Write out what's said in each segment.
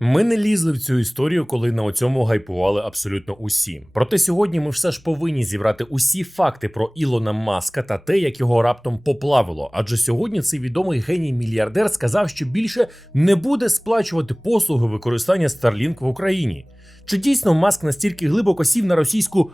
Ми не лізли в цю історію, коли на цьому гайпували абсолютно усі. Проте сьогодні ми все ж повинні зібрати усі факти про Ілона Маска та те, як його раптом поплавило. Адже сьогодні цей відомий геній мільярдер сказав, що більше не буде сплачувати послуги використання Starlink в Україні. Чи дійсно Маск настільки глибоко сів на російську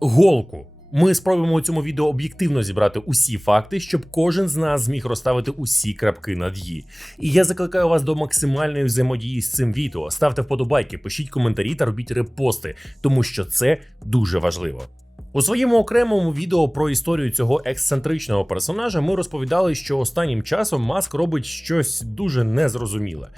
голку? Ми спробуємо у цьому відео об'єктивно зібрати усі факти, щоб кожен з нас зміг розставити усі крапки над «і». І я закликаю вас до максимальної взаємодії з цим відео. Ставте вподобайки, пишіть коментарі та робіть репости, тому що це дуже важливо. У своєму окремому відео про історію цього ексцентричного персонажа ми розповідали, що останнім часом Маск робить щось дуже незрозуміле.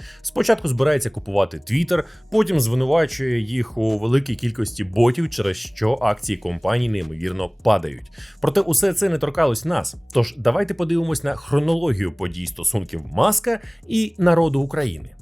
Спочатку збирається купувати Twitter, потім звинувачує їх у великій кількості ботів, через що акції компанії неймовірно падають. Проте усе це не торкалось нас. Тож давайте подивимось на хронологію подій стосунків Маска і народу України.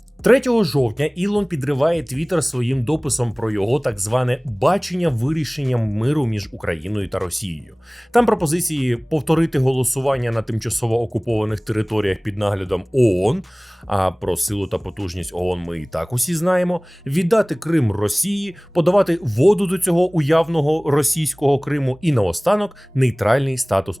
3 жовтня Ілон підриває Твіттер своїм дописом про його так зване бачення вирішення миру між Україною та Росією. Там пропозиції повторити голосування на тимчасово окупованих територіях під наглядом ООН. А про силу та потужність ООН ми і так усі знаємо. Віддати Крим Росії, подавати воду до цього уявного російського Криму і наостанок нейтральний статус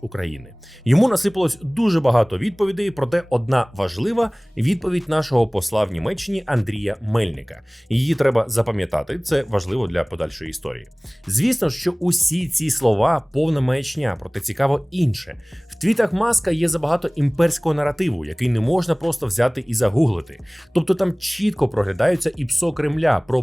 України. Йому насипалось дуже багато відповідей, проте одна важлива відповідь нашого посла в Німеччині Андрія Мельника. Її треба запам'ятати, це важливо для подальшої історії. Звісно, що усі ці слова повна маячня, проте цікаво інше. В твітах Маска є забагато імперського наративу, який не можна просто взяти і загуглити. Тобто там чітко проглядаються і псо Кремля про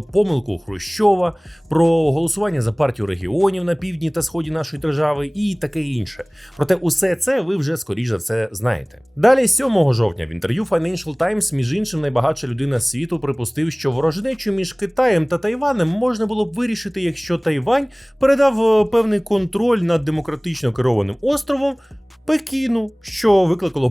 помилку Хрущова, про голосування за партію регіонів на півдні та сході нашої держави і таке інше. Проте усе це ви вже скоріш за це знаєте. Далі, 7 жовтня, в інтерв'ю Financial Times, між іншим, найбагатша людина світу припустив, що ворожнечу між Китаєм та Тайванем можна було б вирішити, якщо Тайвань передав е, певний контроль над демократично керованим островом Пекіну, що викликало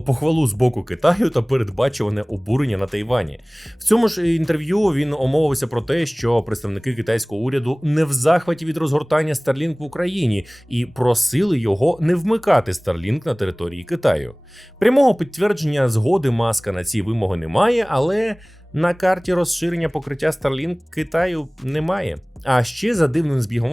похвалу з боку Китаю та передбачуване обурення на Тайвані. В цьому ж інтерв'ю він омовився про те, що представники китайського уряду не в захваті від розгортання Starlink в Україні і просили його не вмикати Starlink на території Китаю. Прямого підтвердження згоди маска на ці вимоги немає, але на карті розширення покриття Starlink Китаю немає. А ще за дивним збігом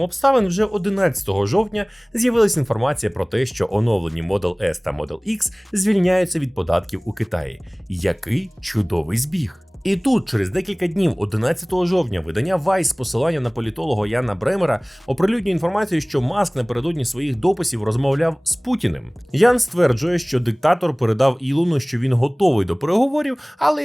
обставин, вже 11 жовтня з'явилася інформація про те, що оновлені Model S та Model X звільняються від податків у Китаї. Який чудовий збіг! І тут, через декілька днів, 11 жовтня, видання Vice з посилання на політолога Яна Бремера оприлюднює інформацію, що Маск напередодні своїх дописів розмовляв з Путіним. Ян стверджує, що диктатор передав Ілону, що він готовий до переговорів, але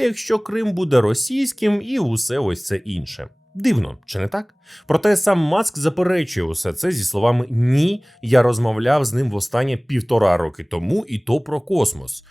якщо Крим буде російським і усе ось це інше. Дивно, чи не так? Проте сам Маск заперечує усе це зі словами Ні, я розмовляв з ним востаннє півтора роки тому, і то про космос.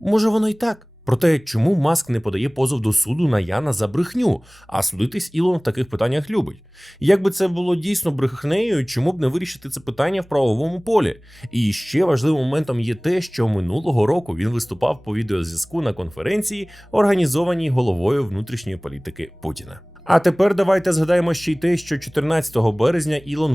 Може, воно й так. Проте, чому Маск не подає позов до суду на Яна за брехню, а судитись Ілон в таких питаннях любить? Якби це було дійсно брехнею, чому б не вирішити це питання в правовому полі? І ще важливим моментом є те, що минулого року він виступав по відеозв'язку на конференції, організованій головою внутрішньої політики Путіна. А тепер давайте згадаємо ще й те, що 14 березня Ілон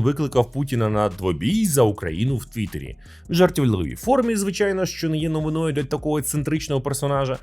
викликав Путіна на двобій за Україну в Твіттері. В жартівливій формі, звичайно, що не є новиною для такого ексцентричного персонажа.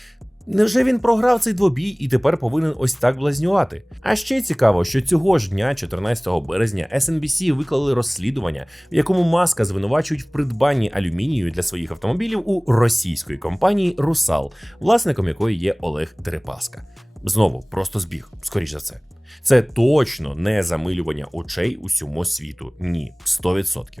Невже він програв цей двобій і тепер повинен ось так блазнювати? А ще цікаво, що цього ж дня, 14 березня, SNBC виклали розслідування, в якому маска звинувачують в придбанні алюмінію для своїх автомобілів у російської компанії Русал, власником якої є Олег Дерипаска. Знову просто збіг, скоріш за це. Це точно не замилювання очей усьому світу. Ні, 100%.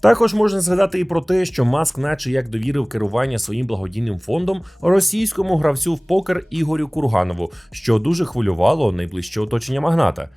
Також можна згадати і про те, що Маск, наче як довірив керування своїм благодійним фондом російському гравцю в покер Ігорю Курганову, що дуже хвилювало найближче оточення магната,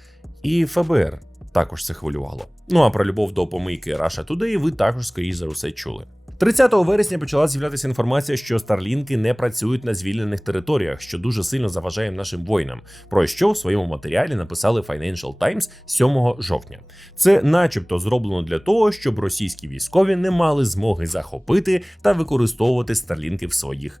і ФБР також це хвилювало. Ну а про любов до помийки Russia Today ви також скоріш за усе чули. 30 вересня почала з'являтися інформація, що старлінки не працюють на звільнених територіях, що дуже сильно заважає нашим воїнам. Про що в своєму матеріалі написали Financial Times 7 жовтня. Це, начебто, зроблено для того, щоб російські військові не мали змоги захопити та використовувати старлінки в своїх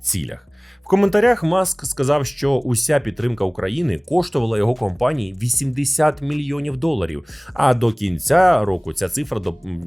цілях. В коментарях Маск сказав, що уся підтримка України коштувала його компанії 80 мільйонів доларів. А до кінця року ця цифра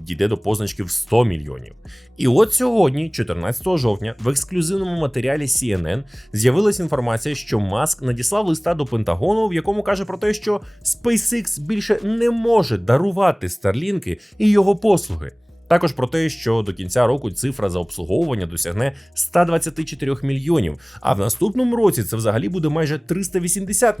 дійде до позначки в 100 мільйонів. І от сьогодні, 14 жовтня, в ексклюзивному матеріалі CNN з'явилася інформація, що Маск надіслав листа до Пентагону, в якому каже про те, що SpaceX більше не може дарувати Старлінки і його послуги. Також про те, що до кінця року цифра за обслуговування досягне 124 мільйонів, а в наступному році це взагалі буде майже 380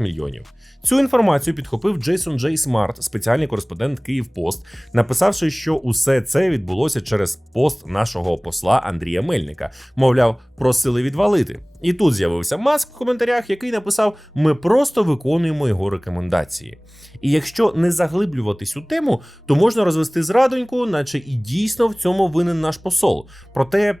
мільйонів. Цю інформацію підхопив Джейсон Джей Смарт, спеціальний кореспондент Київпост, написавши, що усе це відбулося через пост нашого посла Андрія Мельника. Мовляв, просили відвалити. І тут з'явився маск в коментарях, який написав: Ми просто виконуємо його рекомендації. І якщо не заглиблюватись у тему, то можна розвести зрадоньку, наче і дійсно в цьому винен наш посол. Проте.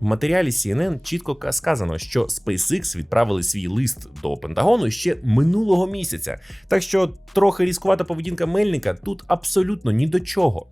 В матеріалі CNN чітко сказано, що SpaceX відправили свій лист до Пентагону ще минулого місяця. Так що трохи різкувата поведінка Мельника тут абсолютно ні до чого.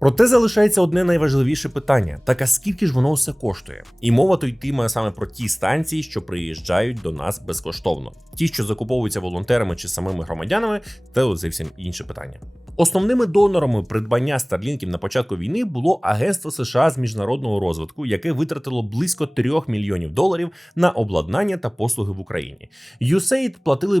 Проте залишається одне найважливіше питання: так а скільки ж воно все коштує? І мова то йтиме саме про ті станції, що приїжджають до нас безкоштовно. Ті, що закуповуються волонтерами чи самими громадянами, це зовсім інше питання. Основними донорами придбання старлінків на початку війни було Агентство США з міжнародного розвитку, яке витратило близько 3 мільйонів доларів на обладнання та послуги в Україні. USAID платили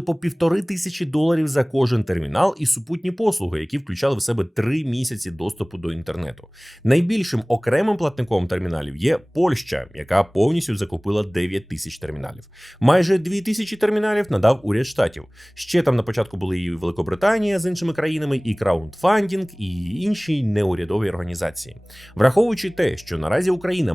по півтори тисячі доларів за кожен термінал і супутні послуги, які включали в себе три місяці доступу до інтернету. Найбільшим окремим платником терміналів є Польща, яка повністю закупила 9 тисяч терміналів. Майже 2 тисячі терміналів надав уряд штатів. Ще там на початку були і Великобританія з іншими країнами, і краундфандінг, і інші неурядові організації. Враховуючи те, що наразі Україна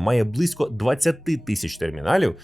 має близько 20 тисяч терміналів.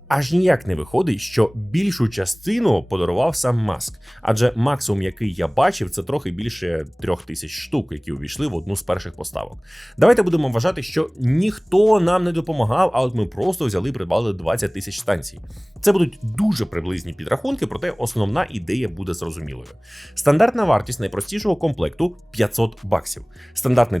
Аж ніяк не виходить, що більшу частину подарував сам Маск, адже максимум, який я бачив, це трохи більше трьох тисяч штук, які увійшли в одну з перших поставок. Давайте будемо вважати, що ніхто нам не допомагав, а от ми просто взяли і придбали 20 тисяч станцій. Це будуть дуже приблизні підрахунки, проте основна ідея буде зрозумілою. Стандартна вартість найпростішого комплекту 500 баксів, стандартний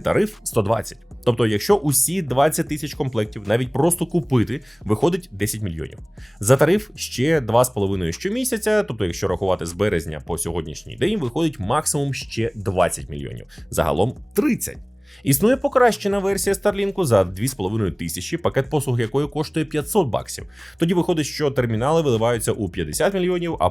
тариф 120. Тобто, якщо усі 20 тисяч комплектів навіть просто купити, виходить 10 мільйонів. За тариф ще 2,5 щомісяця, тобто, якщо рахувати з березня по сьогоднішній день, виходить максимум ще 20 мільйонів. Загалом 30. Існує покращена версія Старлінку за 2,5 тисячі, пакет послуг якої коштує 500 баксів. Тоді виходить, що термінали виливаються у 50 мільйонів, а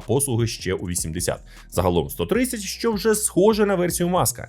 послуги ще у 80. Загалом 130, що вже схоже на версію маска.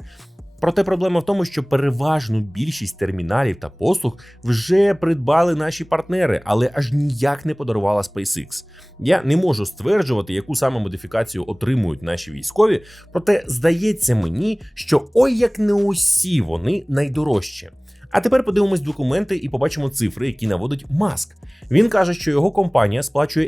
Проте проблема в тому, що переважну більшість терміналів та послуг вже придбали наші партнери, але аж ніяк не подарувала SpaceX. Я не можу стверджувати, яку саме модифікацію отримують наші військові, проте здається мені, що ой як не усі вони найдорожчі. А тепер подивимось документи і побачимо цифри, які наводить Маск. Він каже, що його компанія сплачує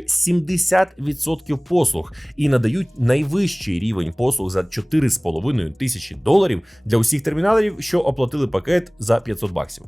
70% послуг і надають найвищий рівень послуг за 4,5 тисячі доларів для усіх терміналів, що оплатили пакет за 500 баксів.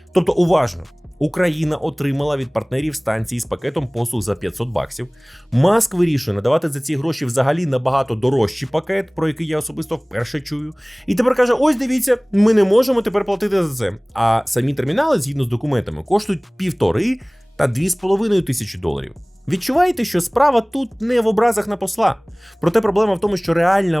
Тобто, уважно. Україна отримала від партнерів станції з пакетом послуг за 500 баксів. Маск вирішує надавати за ці гроші взагалі набагато дорожчий пакет, про який я особисто вперше чую. І тепер каже: ось дивіться, ми не можемо тепер платити за це. А самі термінали, згідно з документами, коштують півтори та дві з половиною тисячі доларів. Відчуваєте, що справа тут не в образах на посла. Проте проблема в тому, що реальна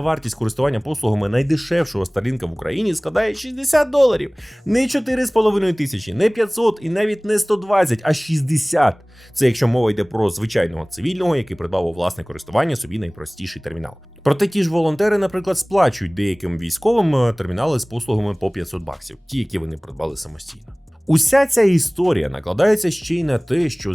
вартість користування послугами найдешевшого Старлінка в Україні складає 60 доларів. Не 4,5 тисячі, не 500 і навіть не 120, а 60. Це якщо мова йде про звичайного цивільного, який придбав у власне користування собі найпростіший термінал. Проте ті ж волонтери, наприклад, сплачують деяким військовим е, термінали з послугами по 500 баксів, ті, які вони придбали самостійно. Уся ця історія накладається ще й на те, що у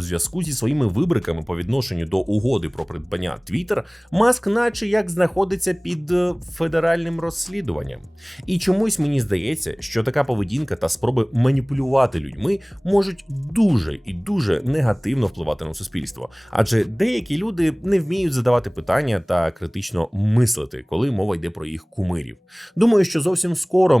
зв'язку зі своїми вибриками по відношенню до угоди про придбання Twitter, Маск, наче як знаходиться під е, федеральним розслідуванням. І чомусь мені здається, що така поведінка та спроби маніпулювати людьми можуть дуже і дуже негативно впливати на суспільство, адже деякі люди не вміють задавати питання та критично мислити, коли мова йде про їх кумирів. Думаю, що зовсім скоро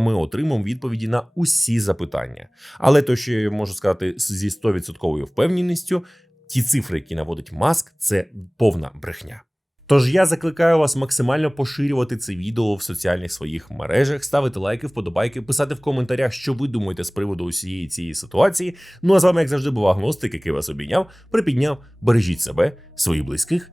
ми отримаємо відповіді на усі запитання. Але то, що я можу сказати зі 100% впевненістю, ті цифри, які наводить маск, це повна брехня. Тож я закликаю вас максимально поширювати це відео в соціальних своїх мережах, ставити лайки, вподобайки, писати в коментарях, що ви думаєте з приводу усієї цієї ситуації. Ну а з вами, як завжди, був агностик, який вас обійняв, припідняв. Бережіть себе, своїх близьких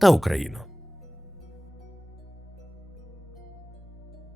та Україну.